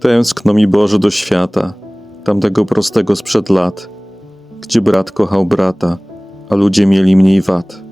Tęskno mi Boże do świata, tamtego prostego sprzed lat, gdzie brat kochał brata, a ludzie mieli mniej wad.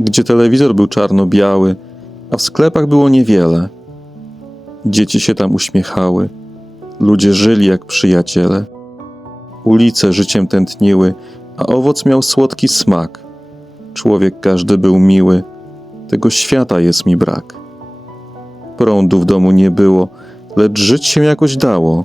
Gdzie telewizor był czarno-biały, a w sklepach było niewiele. Dzieci się tam uśmiechały, ludzie żyli jak przyjaciele. Ulice życiem tętniły, a owoc miał słodki smak. Człowiek każdy był miły, tego świata jest mi brak. Prądu w domu nie było, lecz żyć się jakoś dało.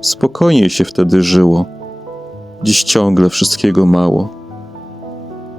Spokojniej się wtedy żyło. Dziś ciągle wszystkiego mało.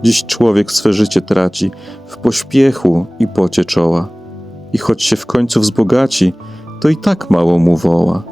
Dziś człowiek swe życie traci w pośpiechu i pocie czoła. I choć się w końcu wzbogaci, to i tak mało mu woła.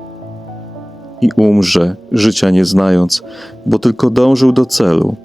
I umrze, życia nie znając, bo tylko dążył do celu,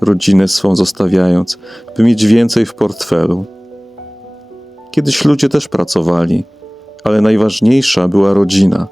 rodzinę swą zostawiając, by mieć więcej w portfelu. Kiedyś ludzie też pracowali, ale najważniejsza była rodzina.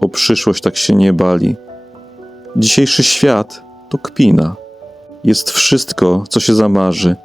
O przyszłość tak się nie bali. Dzisiejszy świat to kpina. Jest wszystko, co się zamarzy.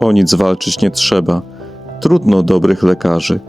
O nic walczyć nie trzeba. Trudno dobrych lekarzy.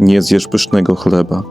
Nie zjesz pysznego chleba.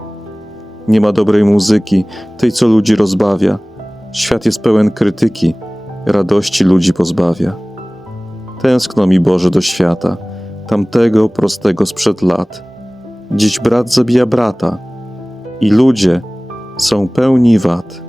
Nie ma dobrej muzyki, tej co ludzi rozbawia. Świat jest pełen krytyki, radości ludzi pozbawia. Tęskno mi Boże do świata, tamtego prostego sprzed lat. Dziś brat zabija brata i ludzie są pełni wad.